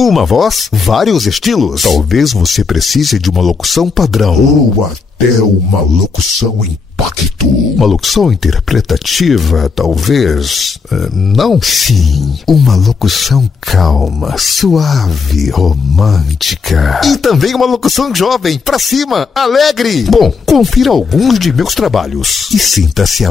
Uma voz, vários estilos. Talvez você precise de uma locução padrão. Ou até uma locução impacto. Uma locução interpretativa, talvez. Uh, não? Sim, uma locução calma, suave, romântica. E também uma locução jovem, pra cima, alegre. Bom, confira alguns de meus trabalhos e sinta-se à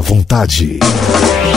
vontade.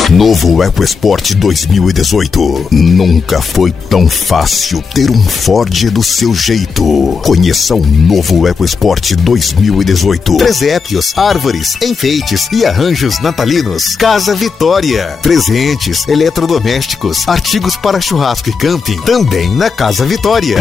Novo EcoSport 2018. Nunca foi tão fácil ter um Ford do seu jeito. Conheça o novo EcoSport 2018. Presépios, árvores, enfeites e arranjos natalinos. Casa Vitória. Presentes, eletrodomésticos, artigos para churrasco e camping. Também na Casa Vitória.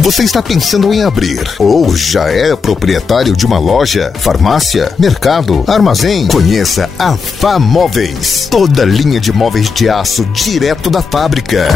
Você está pensando em abrir ou já é proprietário de uma loja, farmácia, mercado, armazém? Conheça a Famóveis. Toda linha de móveis de aço direto da fábrica.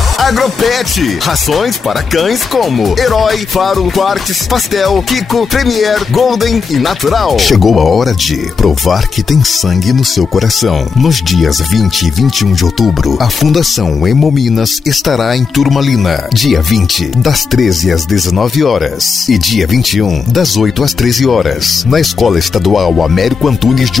Agropet. Rações para cães como Herói, Faro, Quartz, Pastel, Kiko, Premier, Golden e Natural. Chegou a hora de provar que tem sangue no seu coração. Nos dias 20 e 21 de outubro, a Fundação Hemominas estará em Turmalina. Dia 20, das 13 às 19 horas. E dia 21, das 8 às 13 horas. Na Escola Estadual Américo Antunes de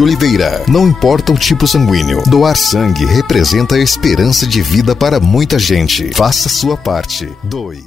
Oliveira. Não importa o tipo sanguíneo, doar sangue representa a esperança de vida para muita gente. Faça sua parte. Doe.